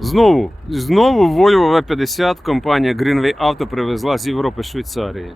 Знову, знову Volvo V50 компанія Greenway Auto привезла з Європи Швейцарії.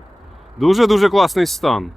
Дуже-дуже класний стан.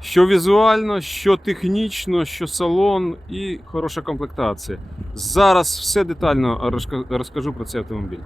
Що візуально, що технічно, що салон і хороша комплектація. Зараз все детально розкажу про цей автомобіль.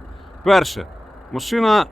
Перше, машина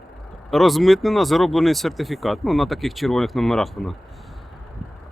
розмитнена, зароблений сертифікат. Ну, на таких червоних номерах вона.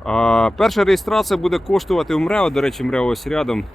А перша реєстрація буде коштувати у МРЕО, до речі, МРЕО ось рядом,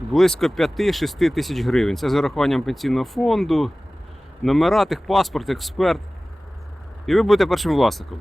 близько 5-6 тисяч гривень. Це з урахуванням пенсійного фонду, номера, техпаспорт, експерт. І ви будете першим власником.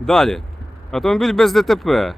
Далі. Автомобіль без ДТП.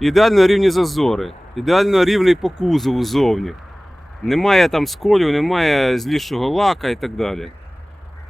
Ідеально рівні зазори. Ідеально рівний по кузову ззовні. Немає там сколів, немає злішого лака і так далі.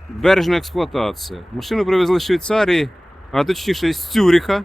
Бережна експлуатація. Машину привезли з Швейцарії, а точніше з Цюріха.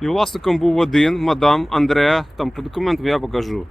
І власником був один, мадам Андреа. Там по документам я покажу.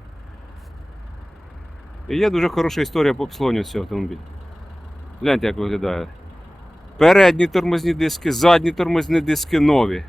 І є дуже хороша історія по обслуговуванню цього автомобіля. Гляньте, як виглядає. Передні тормозні диски, задні тормозні диски нові.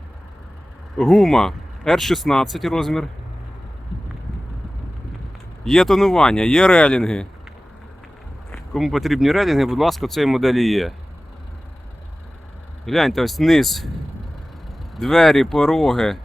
Гума R16 розмір. Є тонування, є релінги. Кому потрібні релінги, будь ласка, в цій моделі є. Гляньте, ось низ. Двері, пороги.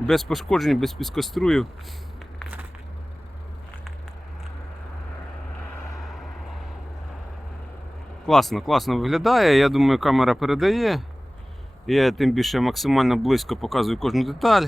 Без пошкоджень, без піскоструїв. Класно, класно виглядає. Я думаю, камера передає. Я тим більше максимально близько показую кожну деталь.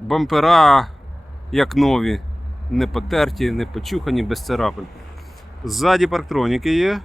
Бампера, як нові, не потерті, не почухані, без царапин. Ззаді парктроніки є.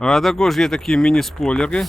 А також є такі міні-спойлерки.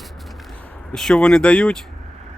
Що вони дають?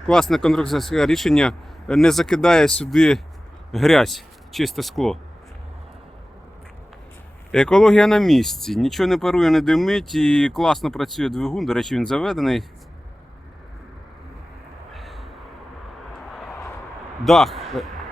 Класне конструкторське рішення не закидає сюди грязь, чисте скло. Екологія на місці, нічого не парує, не димить і класно працює двигун. До речі, він заведений. Дах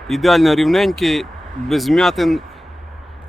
ідеально рівненький, без м'ятин,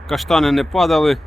каштани не падали.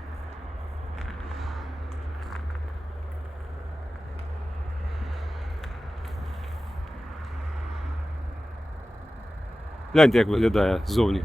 Гляньте, як виглядає ззовні.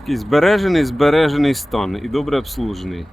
Такий збережений, збережений стан і добре обслужений.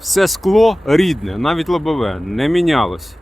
Все скло рідне, навіть лобове, не мінялось.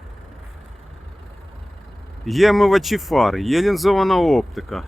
Є мивачі фар, є лінзована оптика.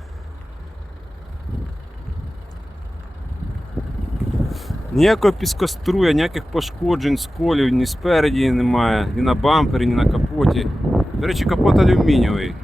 Ніякого піскоструя, ніяких пошкоджень, сколів ні спереді немає, ні на бампері, ні на капоті. До речі, капот алюмінієвий,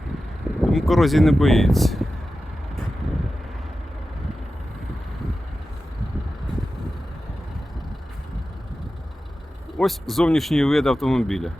тому корозії не боїться. Ось зовнішній вид автомобіля.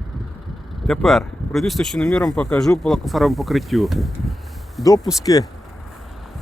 Тепер пройдусь точноміром, покажу по лакофаровому покриттю. Допуски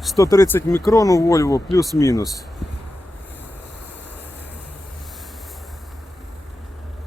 130 мікрон у Volvo плюс-мінус.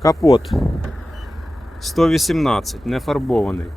Капот 118, не фарбований.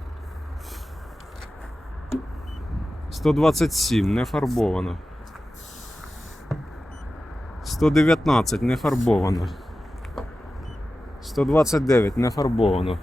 127, не фарбовано. 119, не фарбовано. 129, не фарбовано.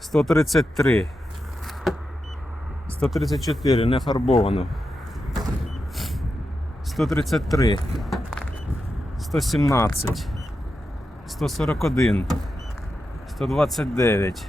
133. 134, не фарбовано. 133. 117, 141, 129,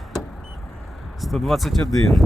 121,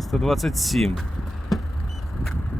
127,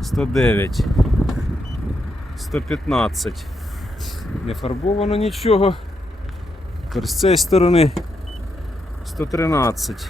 109, 115. Не фарбовано нічого. Тепер з цієї сторони 113,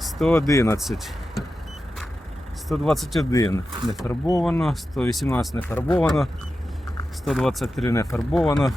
111. 121 не фарбовано, 118 не фарбовано, 123 не фарбовано,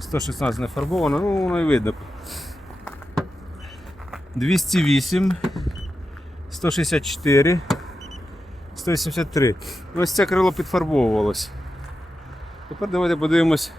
116 не фарбовано, ну воно і видно. 208, 164, 183. Ось це крило підфарбовувалось. Тепер давайте подивимось.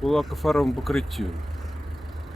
По лакофаровому покриттю.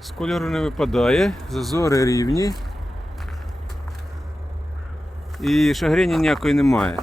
З кольору не випадає, зазори рівні. І шагрені ніякої немає.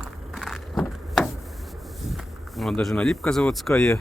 Вон навіть наліпка заводська є.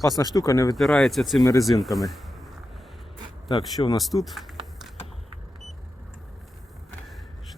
Класна штука, не витирається цими резинками. Так, що у нас тут?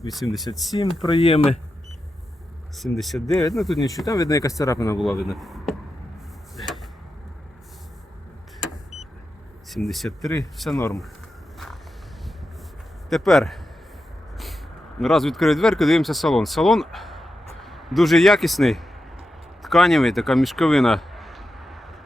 87 проєми. 79, ну тут нічого, там видно якась царапина була видно. 73, все норм. Тепер раз відкрив дверку, дивимося салон. Салон дуже якісний, тканевий, така мішковина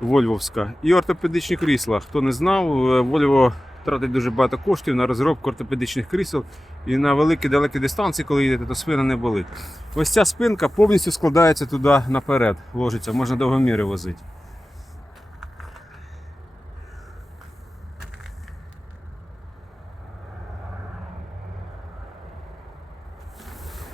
вольвовська. І ортопедичні крісла. Хто не знав, е, Volvo тратить дуже багато коштів на розробку ортопедичних крісел. І на великі далекі дистанції, коли їдете, то спина не болить. Ось ця спинка повністю складається туди наперед, ложиться, можна довгоміри возити.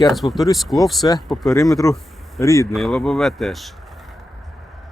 Ще раз повторюсь, скло все по периметру рідне, і лобове теж.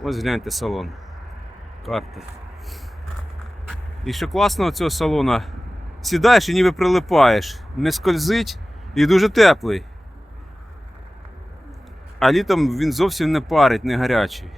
Ось гляньте салон. Карта. І що класно цього салона, сідаєш і ніби прилипаєш. Не скользить і дуже теплий. А літом він зовсім не парить, не гарячий.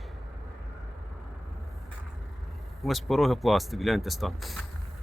Ось пороги пластик, гляньте стан.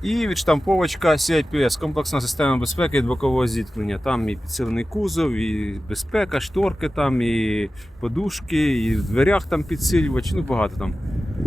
І відштамповочка CIPS, комплексна система безпеки від бокового зіткнення. Там і підсилений кузов, і безпека, шторки, там, і подушки, і в дверях там підсилювач, ну багато там.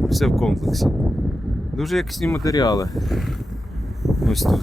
Все в комплексі. Дуже якісні матеріали. Ось тут.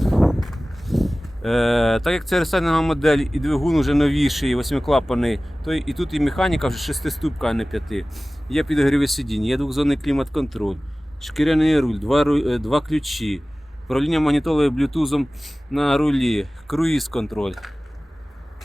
Е, так як це рестайлінгова модель і двигун вже новіший, восьмиклапаний, то і тут і механіка вже шестиступка, а не п'яти. Є підігріві сидінь, є двохзонний клімат-контроль, шкіряний руль, два, е, два ключі, управління магнітолою блютузом на рулі, круїз контроль.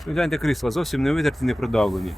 Гляньте крісла, зовсім не витерті, не продавлені.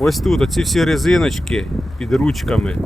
Ось тут оці всі резиночки під ручками.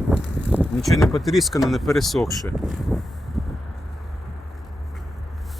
Нічого не потріскано, не пересохше.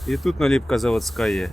І тут наліпка заводська є.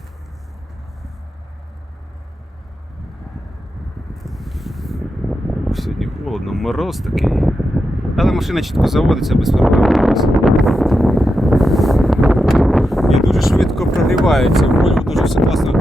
Холодно, мороз такий. Але машина чітко заводиться без. І дуже швидко прогрівається. В Volvo дуже все класно.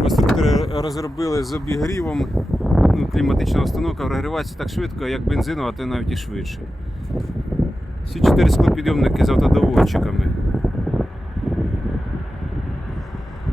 Конструктори розробили з обігрівом. Ну, кліматична установка прогрівається так швидко, як бензинова, то навіть і швидше. Всі чотири склопідйомники з автодоводчиками.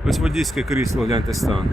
Ось водійське крісло, гляньте стан.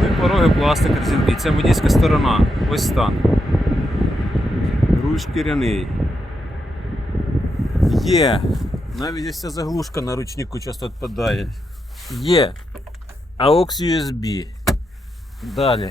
Ну і пороги пластик резинки. Це водійська сторона. Ось стан. Руль шкіряний. Є. Навіть ця заглушка на ручнику часто відпадає. Є. AUX USB. Далі.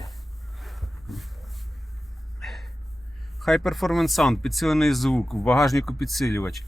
High Performance Sound, підсилений звук, в багажнику підсилювач.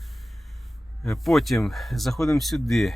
Е, Потім заходимо сюди.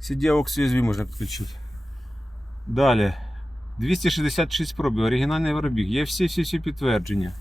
CD AUX USB можна підключити. Далі. 266 пробів, оригінальний виробіг. Є всі всі всі підтвердження.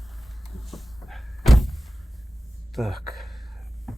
Так.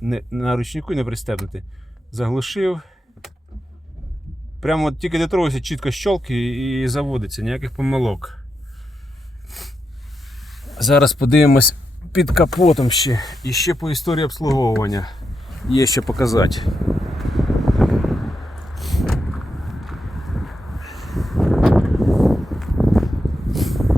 Не, на ручнику не пристебнути. Заглушив. Прямо от тільки доторгується чітко щолк і, і заводиться, ніяких помилок. Зараз подивимось під капотом ще. І ще по історії обслуговування. Є що показати.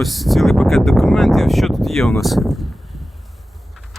Ось цілий пакет документів. Що тут є у нас?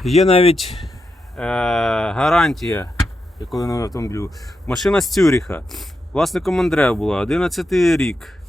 Є навіть е, гарантія, коли новий автомобіль. Машина з Цюріха. Власником Андреа була 11 рік.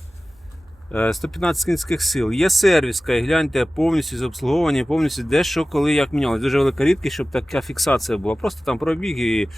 Е, 115 кінських сил. Є сервіска, і гляньте повністю з обслуговування, повністю де що, коли як мінялось. Дуже велика рідкість, щоб така фіксація була. Просто там пробіг і,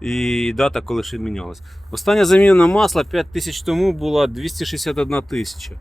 і дата, коли ще мінялась. Остання заміна масла 5 тисяч тому була 261 тисяча.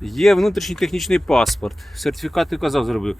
Є внутрішній технічний паспорт. Сертифікат ти казав зробив.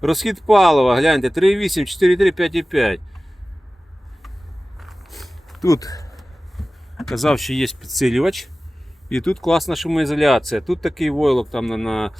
Розхід палива, гляньте, 3,8, 4,3, 5,5. Тут казав, що є підсилювач. І тут класна шумоізоляція. Тут такий войлок там на, на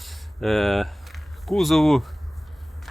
е, кузову.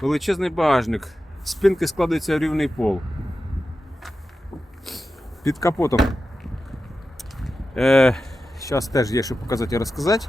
Величезний багажник. Спинки складаються в рівний пол. Під капотом. Е, Зараз теж є що показати і розказати.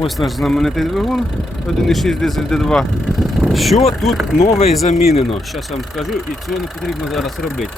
Ось наш знаменитий двигун 1,6 дизель D2. Що тут нове і замінено? Зараз вам скажу, і цього не потрібно зараз робити.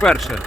Перше,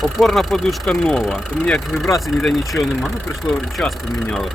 опорна подушка нова, тому ніяких вібрацій ніде нічого немає. Ну, прийшло час поміняли.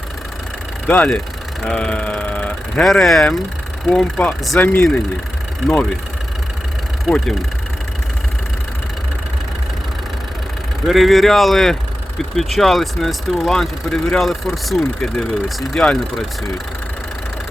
Далі. Е- ГРМ, помпа замінені. Нові. Потім перевіряли, підключались на СТО ланчі, перевіряли форсунки, дивились, ідеально працюють.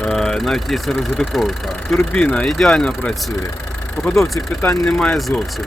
Е, навіть є роздруковка. Турбіна ідеально працює. По ходовці питань немає зовсім.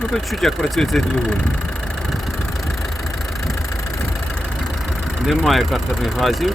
Ну тут чуть як працює цей двигун. Немає картерних газів.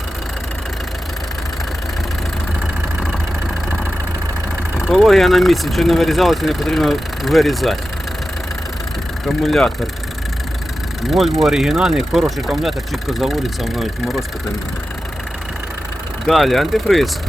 Екологія на місці, що не вирізалося, не потрібно вирізати. Акумулятор. Volvo оригінальний, хороший акумулятор, чітко заводиться, навіть мороз. Далі, антифриз.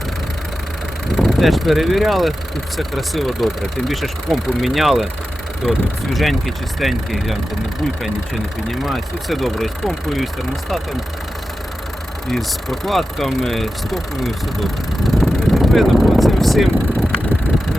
Теж перевіряли, тут все красиво добре. Тим більше ж помпу міняли, то тут свіженький, чистенький, гляньте, не булькає, нічого не піднімається. Тут все добре, з помпою, з термостатом, і з прокладками, з топливом, все добре. Видно по цим всім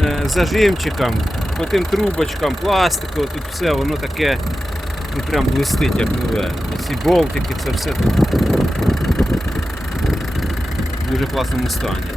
е, зажимчикам, по тим трубочкам, пластику, тут все, воно таке ну, прям блистить, як нове. Ці болтики, це все тут в дуже класному стані.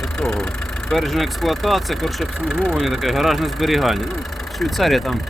До того. Бережна експлуатація, коротше обслуговування, таке гаражне зберігання. Ну, Швейцарія там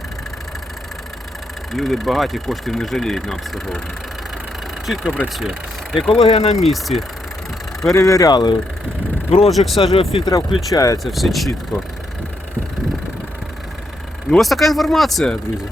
люди багаті, коштів не жаліють на обслуговування. Чітко працює. Екологія на місці. Перевіряли. Прожик сажевого фільтра включається, все чітко. Ось така інформація, друзі.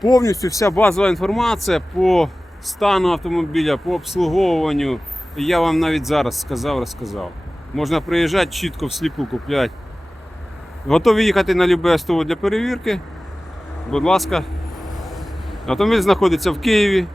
Повністю вся базова інформація по стану автомобіля, по обслуговуванню. Я вам навіть зараз сказав, розказав. Можна приїжджати чітко всліпу купляти. Готові їхати на любе СТО для перевірки. Будь ласка. Автомобіль знаходиться в Києві,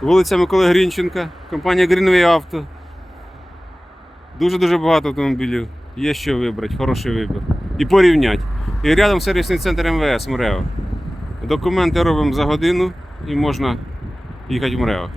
вулиця Миколи Грінченка, компанія Greenway Auto. Дуже-дуже багато автомобілів. Є що вибрати, хороший вибір. І порівняти. І рядом сервісний центр МВС МРЕО. Документи робимо за годину і можна їхати в МРЕО.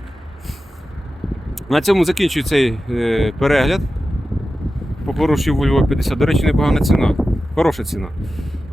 На цьому закінчую цей е, перегляд. По хорошій Volvo 50. До речі, непогана ціна. Хороша ціна.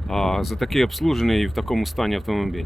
А, за такий обслужений і в такому стані автомобіль.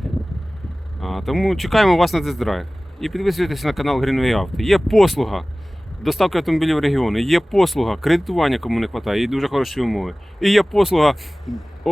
А, тому чекаємо вас на тест-драйв. І підписуйтесь на канал Greenway Auto. Є послуга доставки автомобілів в регіони, є послуга кредитування, кому не вистачає, і дуже хороші умови. І є послуга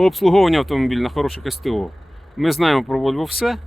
обслуговування автомобіля на хороших СТО. Ми знаємо про Volvo все.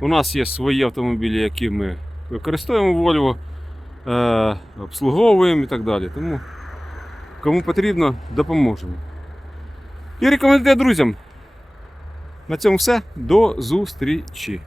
У нас є свої автомобілі, які ми використовуємо Volvo, е, обслуговуємо і так далі. Тому кому потрібно, допоможемо. І рекомендую друзям. На цьому все. До зустрічі!